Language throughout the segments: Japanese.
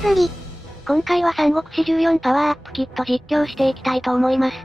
り。今回は三国志14パワーアップキット実況していきたいと思います。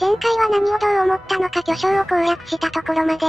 前回は何をどう思ったのか巨匠を攻略したところまで。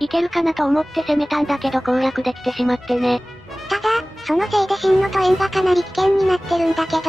いけるかなと思って攻めたんだけど攻略できてしまってね。ただ、そのせいで真のと縁がかなり危険になってるんだけど。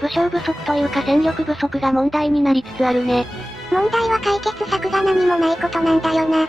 武将不足というか戦力不足が問題になりつつあるね。問題は解決策が何もないことなんだよな。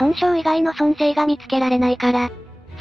孫将以外の孫生が見つけられないから。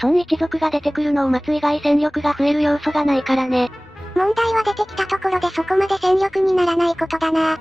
孫一族が出てくるのを待つ以外戦力が増える要素がないからね。問題は出てきたところでそこまで戦力にならないことだな。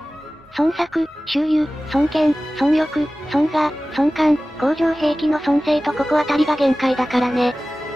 孫作、周遊、孫権、孫欲、孫が、孫官、工場兵器の孫生とここあたりが限界だからね。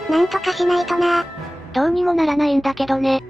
なんとかしないとな。どうにもならないんだけどね。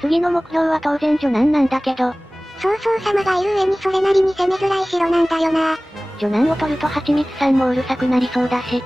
次の目標は当然女難なんだけど。曹操様がいる上にそれなりに攻めづらい城なんだよな。女難を取ると蜂蜜さんもうるさくなりそうだし。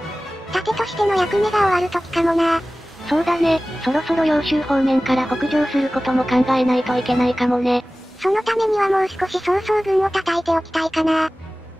盾としての役目が終わる時かもな。そうだね、そろそろ揚州方面から北上することも考えないといけないかもね。そのためにはもう少し曹操軍を叩いておきたいかな。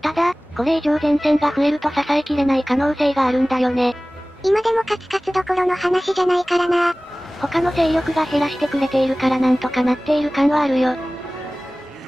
ただ、これ以上前線が増えると支えきれない可能性があるんだよね。今でもカツカツどころの話じゃないからな。他の勢力が減らしてくれているからなんとかなっている感はあるよ。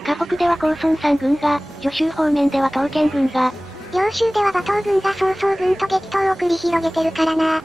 河北では高孫山軍が、助州方面では刀剣軍が、領州では馬頭軍が曹操軍と激闘を繰り広げてるからな。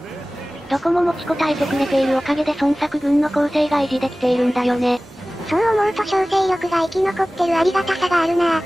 どこも持ちこたえてくれているおかげで孫作軍の構成が維持できているんだよね。そう思うと小勢力が生き残ってるありがたさがあるな。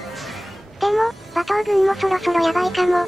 でも、馬頭軍もそろそろやばいかも。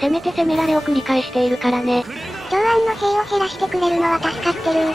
攻めて攻められを繰り返しているからね。長安の兵を減らしてくれるのは助かってる。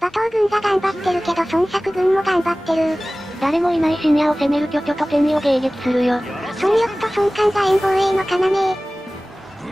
馬頭軍が頑張ってるけど孫作軍も頑張ってる。誰もいない深夜を攻める巨々と天意を迎撃するよ。孫力と孫官が援防衛の要。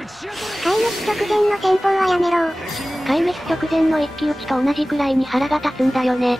壊滅直前の戦法はやめろ壊滅直前の一騎打ちと同じくらいに腹が立つんだよね。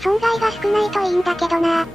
損害が少ないといいんだけどな。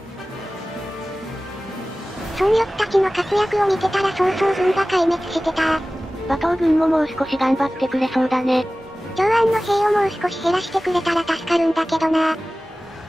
孫力たちの活躍を見てたら曹操軍が壊滅してた。馬頭軍ももう少し頑張ってくれそうだね。長安の兵をもう少し減らしてくれたら助かるんだけどな。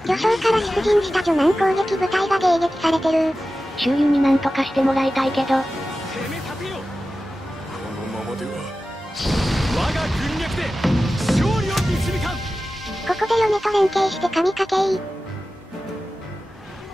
巨匠から出陣した女難攻撃部隊が迎撃されてる。周囲になんとかしてもらいたいけど。攻め立てよこのままでは我が軍略で勝利を導かんここで嫁と連携して神かけい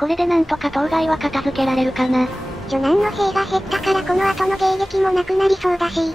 これでなんとか当該は片付けられるかな。女難の兵が減ったからこの後の迎撃もなくなりそうだし。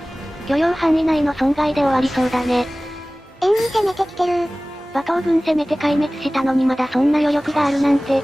許容範囲内の損害で終わりそうだね。円に攻めてきてる。馬頭軍攻めて壊滅したのにまだそんな余力があるなんて。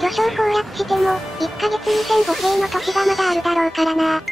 巨匠攻略しても、1ヶ月2005兵の年がまだあるだろうからな。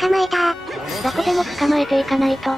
捕まえた。雑魚でも捕まえていかないと。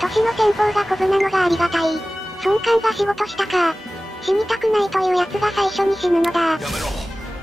年の戦法がコブなのがありがたい。孫官が仕事したか。死にたくないという奴が最初に死ぬのだ。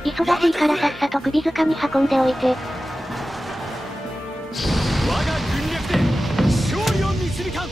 忙しいからさっさと首塚に運んでおいて。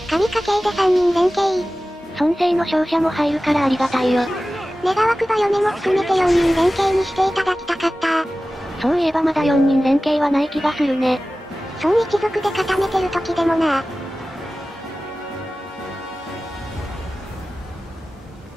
神家系で3人連携。孫生の勝者も入るからありがたいよ。願わくば嫁も含めて4人連携にしていただきたかった。そういえばまだ4人連携はない気がするね。孫一族で固めてる時でもな。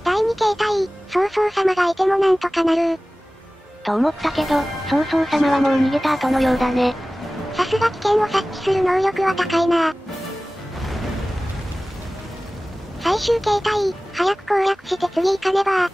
第2形態、曹操様がいてもなんとかなる。と思ったけど、曹操様はもう逃げた後のようだね。さすが危険を察知する能力は高いな。最終形態、早く攻略して次行かねば。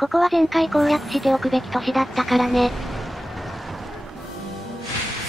ここは前回攻略しておくべき年だったからね。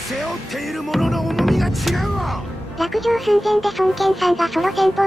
背負っているものの重みが違うわ落城寸前で孫権さんがソロ戦法。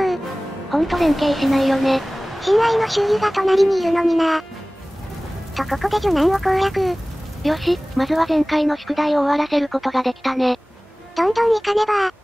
ほんと連携しないよね。親愛の周囲が隣にいるのにな。とここで女難を攻略。よし、まずは前回の宿題を終わらせることができたね。どんどん行かねば。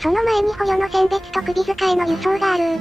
その前に捕虜の選別と首使いの輸送がある。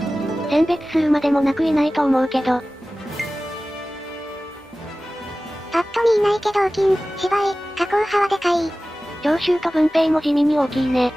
選別するまでもなくいないと思うけど。パッと見いないけど金、芝居、加工派はでかい。長州と文平も地味に大きいね。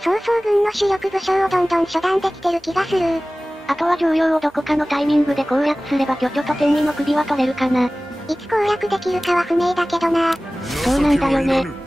曹操軍の主力武将をどんどん初段できてる気がする。あとは常用をどこかのタイミングで攻略すれば巨々と天意の首は取れるかな。いつ攻略できるかは不明だけどな。そうなんだよね。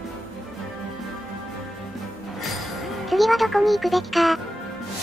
次はどこに行くべきか。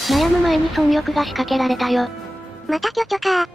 悩む前に孫欲が仕掛けられたよ。また巨々か。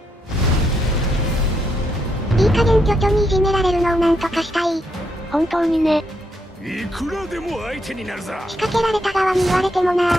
いい加減巨々にいじめられるのをなんとかしたい。本当にね。いくらでも相手になるぞ仕掛けられた側に言われてもな。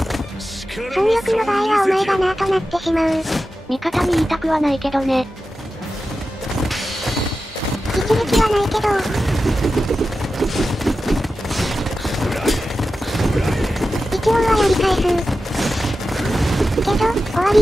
損力の場合はお前がなーとなってしまう。味方に言いたくはないけどね。一撃はないけど。一応はやり返す。けど、終わり。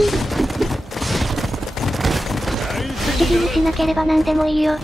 打ち切りしなければ何でもいいよ。で、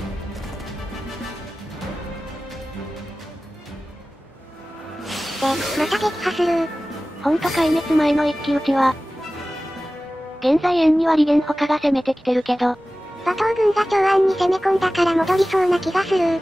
また撃破する。ほんと壊滅前の一騎打ちは。現在円には利元他が攻めてきてるけど、馬頭軍が長安に攻め込んだから戻りそうな気がする。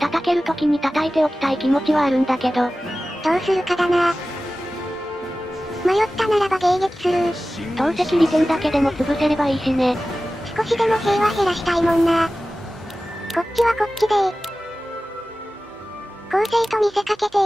叩ける時に叩いておきたい気持ちはあるんだけど、どうするかだな。迷ったならば迎撃する。投石利点だけでも潰せればいいしね。少しでも平和減らしたいもんな。こっちはこっちで公正と見せかけて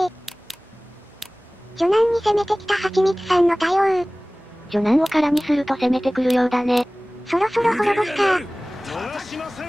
序南に攻めてきた蜂蜜さんの対応。序南を空にすると攻めてくるようだね。そろそろ滅ぼすか。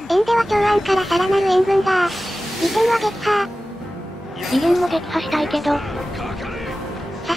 円では長安からさらなる援軍が。利点は撃破。利元も撃破したいけど、さ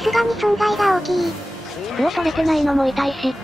すがに損害が大きい。歩を取れてないのも痛いし、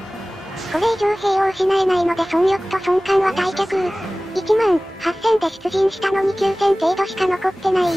これ以上兵を失えないので損力と損感は退却。1万8000で出陣したのに9000程度しか残ってない。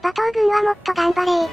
馬頭軍はもっと頑張れ。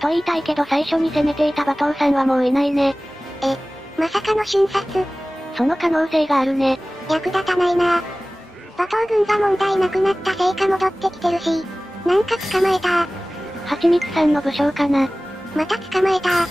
と言いたいけど最初に攻めていた馬頭さんはもういないね。え、まさかの瞬殺。その可能性があるね。役立たないな。馬頭軍が問題なくなったせいか戻ってきてるし。なんか捕まえた。蜂蜜さんの武将かな。また捕まえた。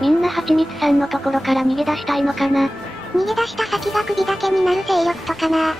みんな蜂蜜さんのところから逃げ出したいのかな？逃げ出した先が首だけになる勢力とかな。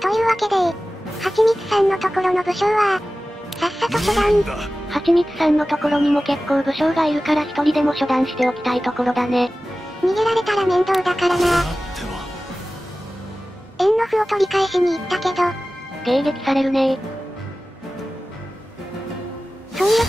というわけで、蜂蜜さんのところの武将は、さっさと処断。蜂蜜さんのところにも結構武将がいるから一人でも処断しておきたいところだね。逃げられたら面倒だからな。円の歩を取り返しに行ったけど、迎撃されるね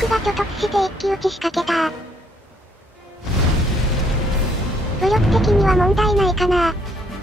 損力がちょ突して一騎打ち仕掛けた。武力的には問題ないかな。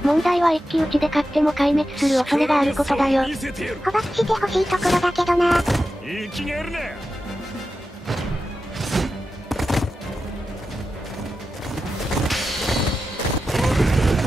問題は一騎打ちで勝っても壊滅する恐れがあることだよ。捕獲してほしいところだけどな。いきなるない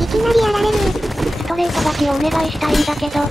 きなりやられる。ストレート勝ちをお願いしたいんだけど、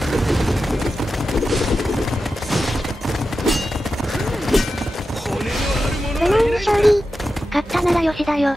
無難に勝利。勝ったならよしだよ。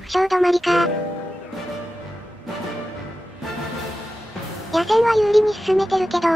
負傷止まりか。野戦は有利に進めてるけど。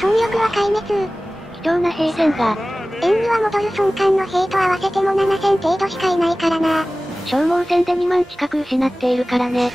損力は壊滅。貴重な兵戦が、円には戻る損感の兵と合わせても7000程度しかいないからな。消耗戦で2万近く失っているからね。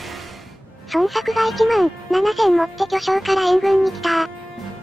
孫作が1万7000持って巨匠から援軍に来た。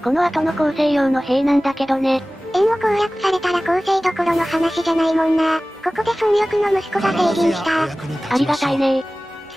この後の構成用の兵なんだけどね。円を攻略されたら構成どころの話じゃないもんな。ここで孫力の息子が成人した。ありがたいね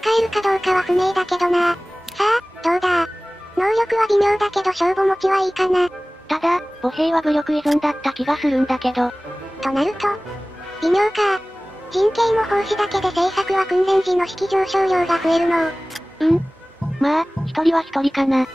使えるかどうかは不明だけどな。さあ、どうだ？能力は微妙だけど勝負持ちはいいかな。ただ、母兵は武力依存だった気がするんだけど、となると、微妙か。人形も奉仕だけで政策は訓練時の式上昇量が増えるの。うんまあ、一人は一人かな。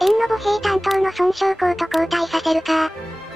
円の母兵担当の孫将校と交代させるか。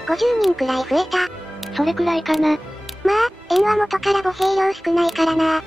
50人くらい増えた。それくらいかな。まあ、円は元から母兵量少ないからな。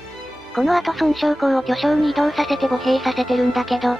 この後孫将校を巨匠に移動させて母兵させてるんだけど、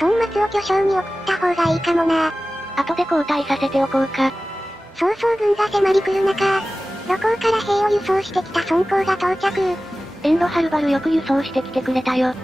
孫末を巨匠に送った方がいいかもな。後で交代させておこうか。曹操軍が迫り来る中、路行から兵を輸送してきた孫行が到着。遠路はるばるよく輸送してきてくれたよ。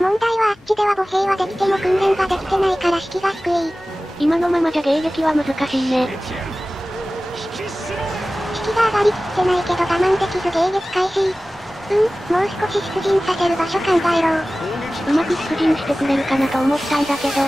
問題はあっちでは母兵はできても訓練ができから士気が低い。今のままじゃ迎撃は難しいね。士気が上がりきってないけど我慢できず迎撃開始。うん、もう少し出陣させる場所考えろ。うまく出陣してくれるかなと思ったんだけど、で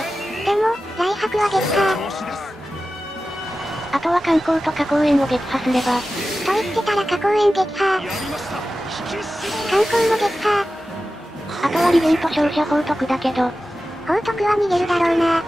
も、来白は撃破。あとは観光とか公園を撃破すれば、と言ってたら加工園撃破。観光も撃破。あとは利元と照射報徳だけど、報徳は逃げるだろうな。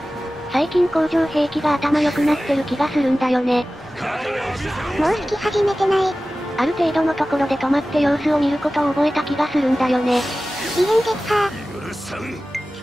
最近工場兵器が頭良くなってる気がするんだよね。もう引き始めてない。ある程度のところで止まって様子を見ることを覚えた気がするんだよね。利元撃破。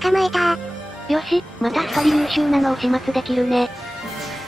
捕まえた。よし、また一人優秀なのを始末できるね。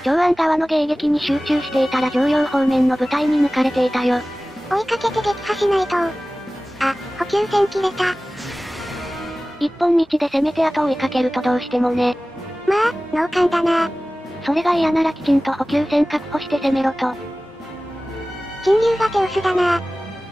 長安側の迎撃に集中していたら常陽方面の部隊に抜かれていたよ。追いかけて撃破しないと。あ、補給線切れた。一本道で攻めて後を追いかけるとどうしてもね。まあ、脳幹だな。それが嫌ならきちんと補給線確保して攻めろと。陳留が手薄だな。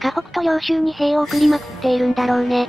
河北と揚州に兵を送りまくっているんだろうね。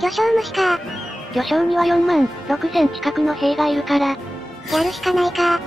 魚礁虫か。魚礁には4万、6千近くの兵がいるから。やるしかないか。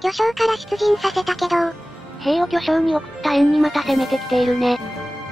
魚礁から出陣させたけど。兵を魚礁に送った縁にまた攻めてきているね。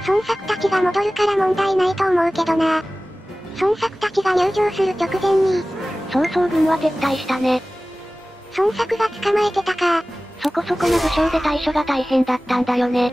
孫作たちが戻るから問題ないと思うけどな。孫作たちが入場する直前に。曹操軍は撤退したね。孫作が捕まえてたか。そこそこの武将で対処が大変だったんだよね。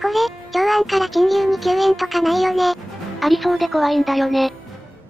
これ、長安から陳留に救援とかないよね。ありそうで怖いんだよね。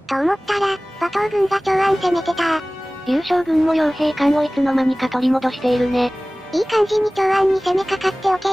と思ったら、馬頭軍が長安攻めてた。優勝軍も傭兵艦をいつの間にか取り戻しているね。いい感じに長安に攻めかかっておけ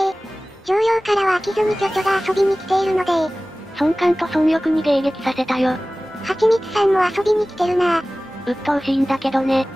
常陽からは飽きずに巨々が遊びに来ているので。孫艦と孫翼に迎撃させたよ。はちみつさんも遊びに来てるな鬱陶しいんだけどね。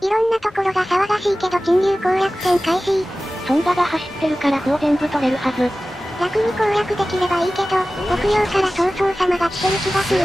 いろんなところが騒がしいけど陳留攻略戦開始。孫馬が走ってるから歩を全部取れるはず。楽に攻略できればいいけど、牧羊から曹操様が来てる気がする。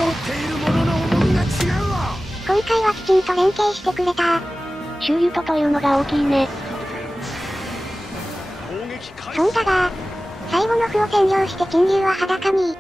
今回はきちんと連携してくれた。周遊とというのが大きいね。そうだが、最後の歩を占領して陳留は裸に。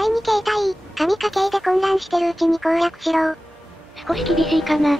第二形態、神家系で混乱してるうちに攻略しろ。少し厳しいかな。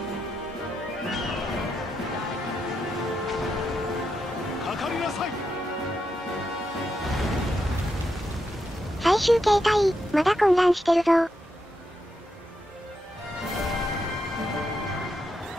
最終形態、まだ混乱してるぞ。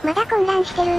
まだ混乱してる。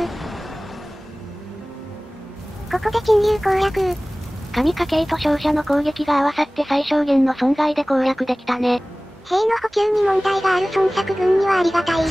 ここで陳留攻略。神家系と勝者の攻撃が合わさって最小限の損害で攻略できたね。兵の補給に問題がある孫作軍にはありがたい。で、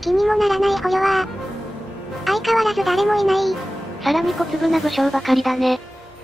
気にもならない捕虜は、相変わらず誰もいない。さらに小粒な武将ばかりだね。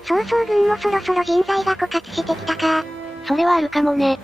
曹操軍もそろそろ人材が枯渇してきたか。それはあるかもね。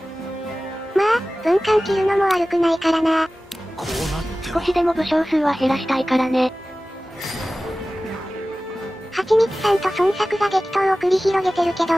まあ、分間切るのも悪くないからな。少しでも武将数は減らしたいからね。はちみつさんと孫作が激闘を繰り広げてるけど。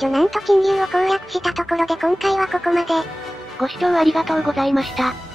女なんと陳留を攻略したところで今回はここまで。ご視聴ありがとうございました。